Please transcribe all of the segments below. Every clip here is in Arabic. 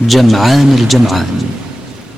جمعان الجمعان.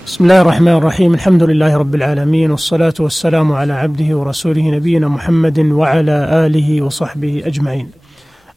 بسم الله الرحمن الرحيم. الحمد لله رب العالمين والصلاة والسلام على عبده ورسوله نبينا محمد وعلى آله وصحبه أجمعين.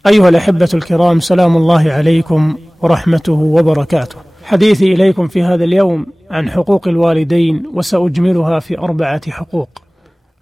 أيها الأحبة الكرام سلام الله عليكم ورحمته وبركاته. حديثي إليكم في هذا اليوم عن حقوق الوالدين وسأجملها في أربعة حقوق.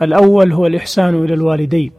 الأول هو الإحسان إلى الوالدين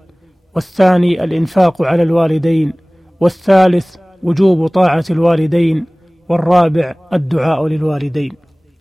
والثاني الإنفاق على الوالدين والثالث وجوب طاعة الوالدين والرابع الدعاء للوالدين.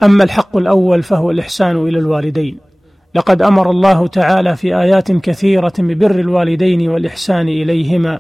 أما الحق الأول فهو الإحسان إلى الوالدين. لقد أمر الله تعالى في آيات كثيرة ببر الوالدين والإحسان إليهما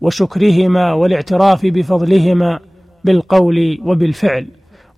وشكرهما والاعتراف بفضلهما بالقول وبالفعل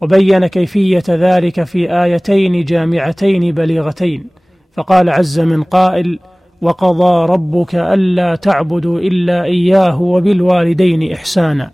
وبين كيفية ذلك في آيتين جامعتين بليغتين. فقال عز من قائل وقضى ربك ألا تعبدوا إلا إياه وبالوالدين إحسانا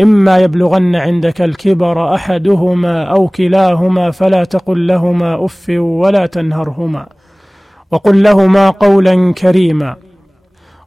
إما يبلغن عندك الكبر أحدهما أو كلاهما فلا تقل لهما أف ولا تنهرهما. وقل لهما قولا كريما.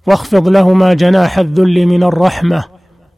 واخفض لهما جناح الذل من الرحمة.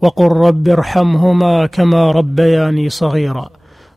وقل رب ارحمهما كما ربياني صغيرا.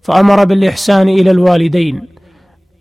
فأمر بالإحسان إلى الوالدين.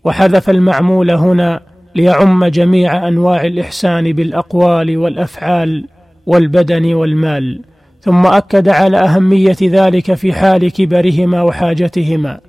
وحذف المعمول هنا ليعم جميع أنواع الإحسان بالأقوال والأفعال والبدن والمال. ثم أكد على أهمية ذلك في حال كبرهما وحاجتهما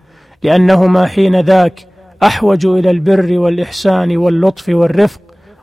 لأنهما حين ذاك أحوج إلى البر والإحسان واللطف والرفق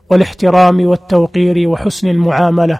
والاحترام والتوقير وحسن المعاملة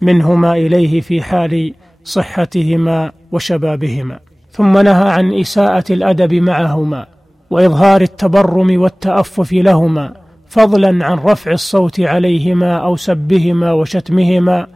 منهما إليه في حال صحتهما وشبابهما. ثم نهى عن إساءة الأدب معهما وإظهار التبرم والتأفف لهما فضلا عن رفع الصوت عليهما أو سبهما وشتمهما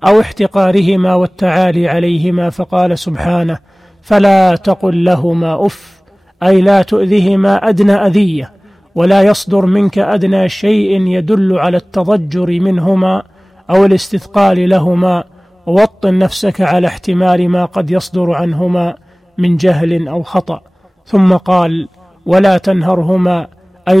أو احتقارهما والتعالي عليهما فقال سبحانه فلا تقل لهما أف أي لا تؤذهما أدنى أذية ولا يصدر منك أدنى شيء يدل على التضجر منهما أو الاستثقال لهما ووطن نفسك على احتمال ما قد يصدر عنهما من جهل أو خطأ. ثم قال ولا تنهرهما أي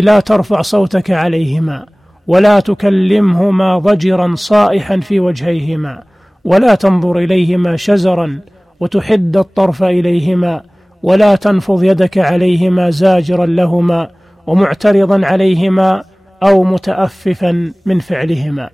لا ترفع صوتك عليهما. ولا تكلمهما ضجرا صائحا في وجهيهما ولا تنظر إليهما شزرا وتحد الطرف إليهما ولا تنفض يدك عليهما زاجرا لهما ومعترضا عليهما أو متأففا من فعلهما.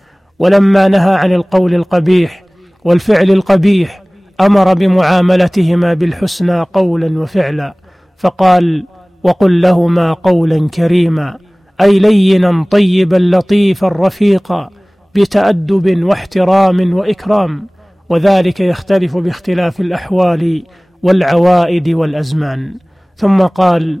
ولما نهى عن القول القبيح والفعل القبيح أمر بمعاملتهما بالحسنى قولا وفعلا فقال وقل لهما قولا كريما أي لينا طيبا لطيفا رفيقا بتأدب واحترام وإكرام. وذلك يختلف باختلاف الأحوال والعوائد والأزمان. ثم قال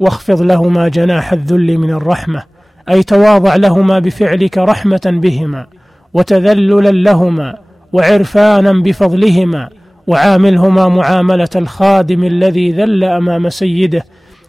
واخفض لهما جناح الذل من الرحمة أي تواضع لهما بفعلك رحمة بهما وتذللا لهما وعرفانا بفضلهما وعاملهما معاملة الخادم الذي ذل أمام سيده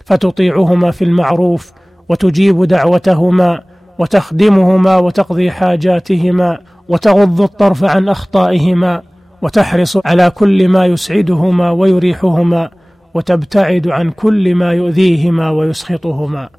فتطيعهما في المعروف وتجيب دعوتهما وتخدمهما وتقضي حاجاتهما وتغض الطرف عن أخطائهما وتحرص على كل ما يسعدهما ويريحهما وتبتعد عن كل ما يؤذيهما ويسخطهما.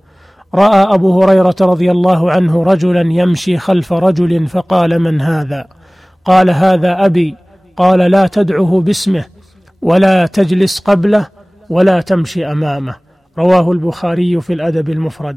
رأى أبو هريرة رضي الله عنه رجلا يمشي خلف رجل فقال من هذا؟ قال هذا أبي. قال لا تدعه باسمه ولا تجلس قبله ولا تمشي أمامه. رواه البخاري في الأدب المفرد.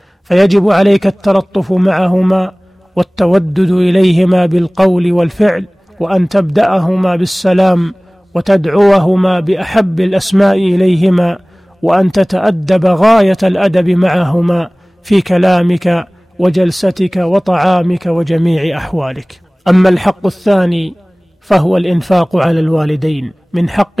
فيجب عليك التلطف معهما والتودد إليهما بالقول والفعل وأن تبدأهما بالسلام وتدعوهما بأحب الأسماء إليهما وأن تتأدب غاية الأدب معهما في كلامك وجلستك وطعامك وجميع أحوالك. أما الحق الثاني فهو الإنفاق على الوالدين من حق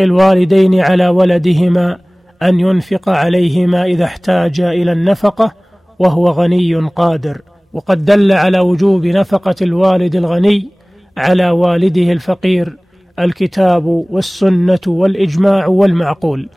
الوالدين على ولدهما أن ينفق عليهما إذا احتاج إلى النفقة وهو غني قادر. وقد دل على وجوب نفقة الوالد الغني على والده الفقير. الكتاب والسنة والإجماع والمعقول.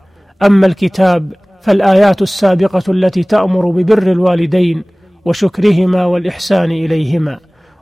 أما الكتاب فالآيات السابقة التي تأمر ببر الوالدين وشكرهما والإحسان إليهما.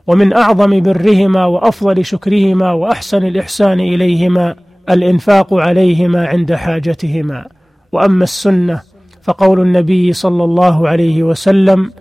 ومن أعظم برهما وأفضل شكرهما وأحسن الإحسان إليهما الإنفاق عليهما عند حاجتهما. وأما السنة فقول النبي صلى الله عليه وسلم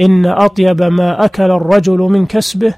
إن أطيب ما أكل الرجل من كسبه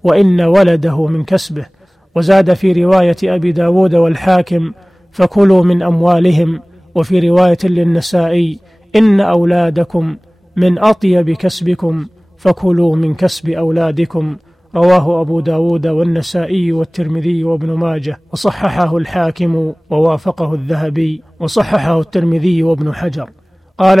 وإن ولده من كسبه. وزاد في رواية أبي داود والحاكم فكلوا من أموالهم. وفي رواية للنسائي إن أولادكم من أطيب كسبكم فكلوا من كسب أولادكم. رواه أبو داود والنسائي والترمذي وابن ماجه وصححه الحاكم ووافقه الذهبي وصححه الترمذي وابن حجر. قال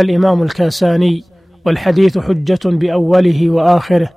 الإمام الكاساني والحديث حجة بأوله وآخره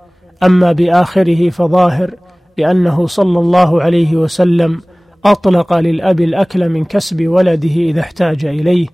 أما بآخره فظاهر لأنه صلى الله عليه وسلم أطلق للأب الأكل من كسب ولده إذا احتاج إليه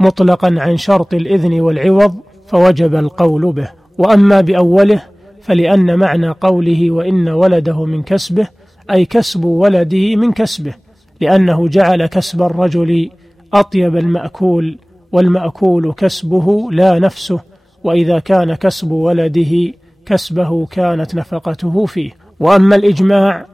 مطلقا عن شرط الإذن والعوض فوجب القول به. وأما بأوله فلأن معنى قوله وإن ولده من كسبه أي كسب ولده من كسبه لأنه جعل كسب الرجل أطيب المأكول والمأكول كسبه لا نفسه وإذا كان كسب ولده كسبه كانت نفقته فيه. وأما الإجماع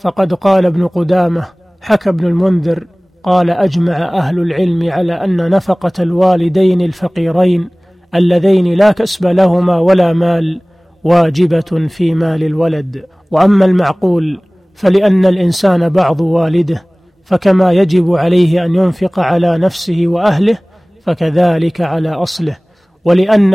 فقد قال ابن قدامة حكى ابن المنذر قال أجمع أهل العلم على أن نفقة الوالدين الفقيرين اللذين لا كسب لهما ولا مال واجبة في مال الولد. وأما المعقول فلأن الإنسان بعض والده فكما يجب عليه أن ينفق على نفسه وأهله فكذلك على أصله. ولأن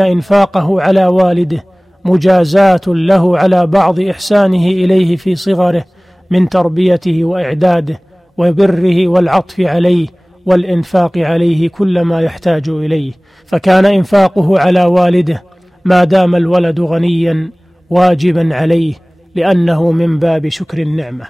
إنفاقه على والده مجازاه له على بعض إحسانه إليه في صغره من تربيته وإعداده وبره والعطف عليه والإنفاق عليه كل ما يحتاج إليه. فكان إنفاقه على والده ما دام الولد غنيا واجبا عليه لأنه من باب شكر النعمة.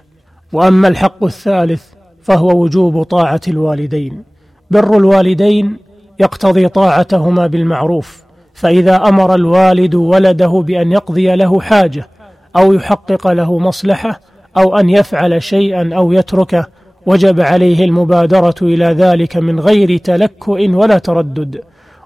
وأما الحق الثالث فهو وجوب طاعة الوالدين. بر الوالدين يقتضي طاعتهما بالمعروف فإذا أمر الوالد ولده بأن يقضي له حاجة أو يحقق له مصلحة أو أن يفعل شيئا أو يتركه وجب عليه المبادرة إلى ذلك من غير تلكؤ ولا تردد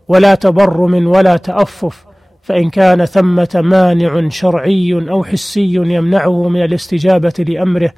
ولا تبرم ولا تأفف فإن كان ثمة مانع شرعي أو حسي يمنعه من الاستجابة لأمره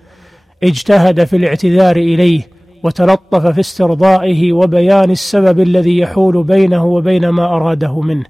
اجتهد في الاعتذار إليه وتلطف في استرضائه وبيان السبب الذي يحول بينه وبين ما أراده منه.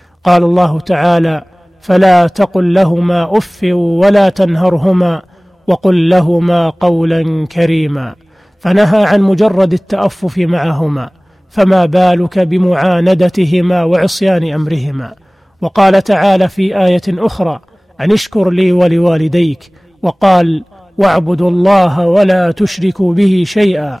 قال الله تعالى فلا تقل لهما أف ولا تنهرهما وقل لهما قولا كريما فنهى عن مجرد التأفف معهما فما بالك بمعاندتهما وعصيان أمرهما. وقال تعالى في آية أخرى أن اشكر لي ولوالديك وقال واعبدوا الله ولا تشركوا به شيئا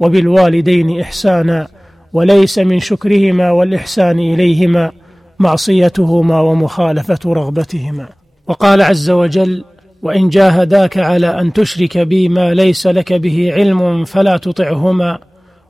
وبالوالدين إحسانا وليس من شكرهما والإحسان إليهما معصيتهما ومخالفة رغبتهما وقال عز وجل وإن جاهداك على أن تشرك بي ما ليس لك به علم فلا تطعهما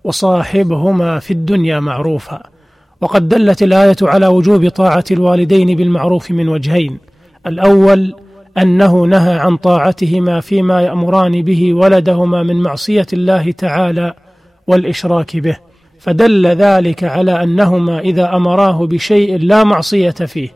وصاحبهما في الدنيا معروفا وقد دلت الآية على وجوب طاعة الوالدين بالمعروف من وجهين. الأول أنه نهى عن طاعتهما فيما يأمران به ولدهما من معصية الله تعالى والإشراك به. فدل ذلك على أنهما إذا أمراه بشيء لا معصية فيه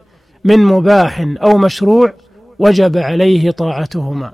من مباح أو مشروع وجب عليه طاعتهما.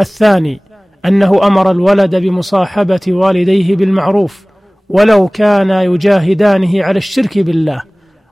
الثاني أنه أمر الولد بمصاحبة والديه بالمعروف ولو كانا يجاهدانه على الشرك بالله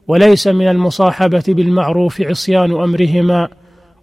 وليس من المصاحبة بالمعروف عصيان أمرهما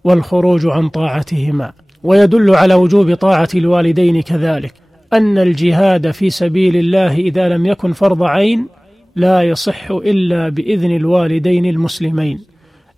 والخروج عن طاعتهما. ويدل على وجوب طاعة الوالدين كذلك أن الجهاد في سبيل الله إذا لم يكن فرض عين لا يصح إلا بإذن الوالدين المسلمين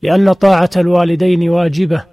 لأن طاعة الوالدين واجبة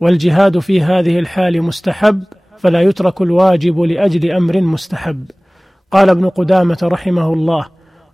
والجهاد في هذه الحال مستحب فلا يترك الواجب لأجل أمر مستحب. قال ابن قدامة رحمه الله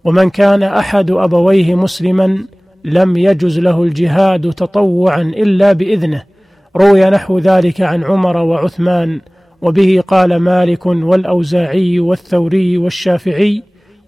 ومن كان أحد أبويه مسلما لم يجز له الجهاد تطوعا إلا بإذنه روي نحو ذلك عن عمر وعثمان وبه قال مالك والأوزاعي والثوري والشافعي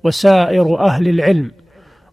وسائر أهل العلم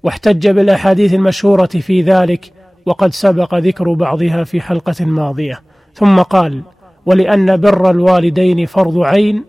واحتج بالأحاديث المشهورة في ذلك وقد سبق ذكر بعضها في حلقة ماضية ثم قال ولأن بر الوالدين فرض عين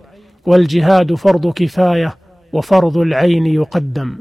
والجهاد فرض كفاية وفرض العين يقدم.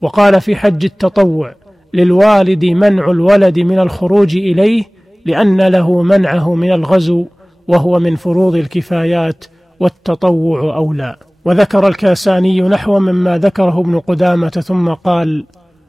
وقال في حج التطوع للوالد منع الولد من الخروج إليه لأن له منعه من الغزو وهو من فروض الكفايات والتطوع أولى. وذكر الكاساني نحو مما ذكره ابن قدامة ثم قال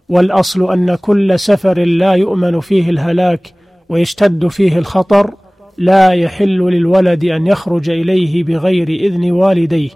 والأصل أن كل سفر لا يؤمن فيه الهلاك ويشتد فيه الخطر لا يحل للولد أن يخرج إليه بغير إذن والديه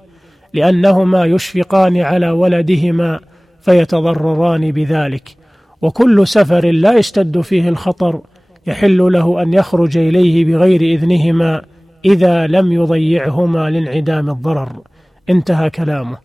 لأنهما يشفقان على ولدهما فيتضرران بذلك. وكل سفر لا يشتد فيه الخطر يحل له أن يخرج إليه بغير إذنهما إذا لم يضيعهما لانعدام الضرر. انتهى كلامه.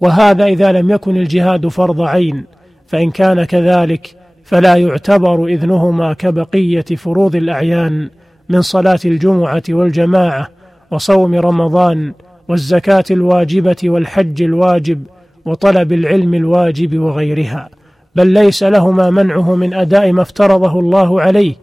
وهذا إذا لم يكن الجهاد فرض عين فإن كان كذلك فلا يعتبر إذنهما كبقية فروض الأعيان من صلاة الجمعة والجماعة وصوم رمضان والزكاة الواجبة والحج الواجب وطلب العلم الواجب وغيرها. بل ليس لهما منعه من أداء ما افترضه الله عليه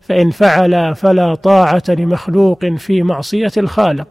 فإن فعلا فلا طاعة لمخلوق في معصية الخالق.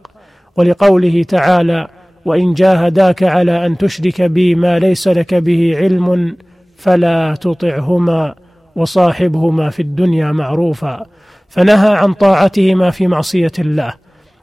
ولقوله تعالى وإن جاهداك على أن تشرك بي ما ليس لك به علم فلا تطعهما وصاحبهما في الدنيا معروفا فنهى عن طاعتهما في معصية الله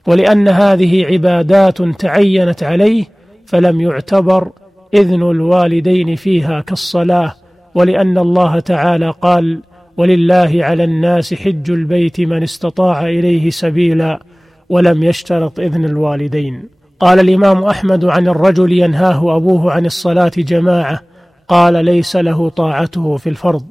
ولأن هذه عبادات تعينت عليه فلم يعتبر إذن الوالدين فيها كالصلاة ولأن الله تعالى قال ولله على الناس حج البيت من استطاع إليه سبيلا ولم يشترط إذن الوالدين قال الإمام أحمد عن الرجل ينهاه أبوه عن الصلاة جماعة قال ليس له طاعته في الفرض.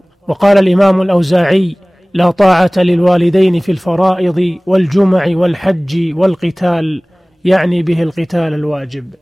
وقال الإمام الأوزاعي لا طاعة للوالدين في الفرائض والجمع والحج والقتال يعني به القتال الواجب.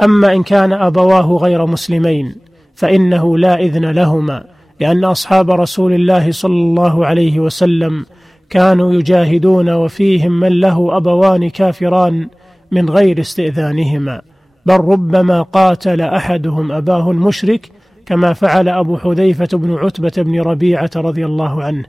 أما إن كان أبواه غير مسلمين فإنه لا إذن لهما لأن أصحاب رسول الله صلى الله عليه وسلم كانوا يجاهدون وفيهم من له أبوان كافران من غير استئذانهما. بل ربما قاتل أحدهم أباه المشرك كما فعل أبو حذيفة بن عتبة بن ربيعة رضي الله عنه.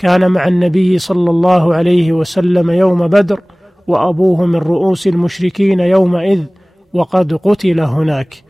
كان مع النبي صلى الله عليه وسلم يوم بدر وأبوه من رؤوس المشركين يومئذ وقد قتل هناك.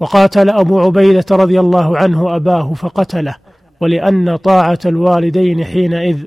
وقاتل أبو عبيدة رضي الله عنه أباه فقتله ولأن طاعة الوالدين حينئذ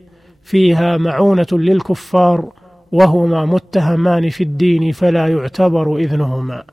فيها معونة للكفار وهما متهمان في الدين فلا يعتبر إذنهما.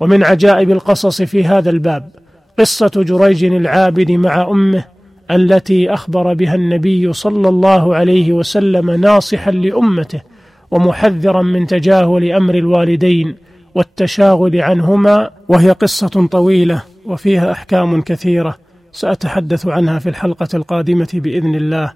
ومن عجائب القصص في هذا الباب قصة جريج العابد مع أمه التي أخبر بها النبي صلى الله عليه وسلم ناصحا لأمته ومحذرا من تجاهل أمر الوالدين والتشاغل عنهما. وهي قصة طويلة وفيها أحكام كثيرة سأتحدث عنها في الحلقة القادمة بإذن الله.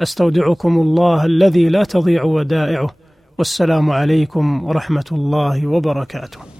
أستودعكم الله الذي لا تضيع ودائعه. والسلام عليكم ورحمة الله وبركاته.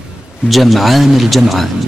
جمعان الجمعان.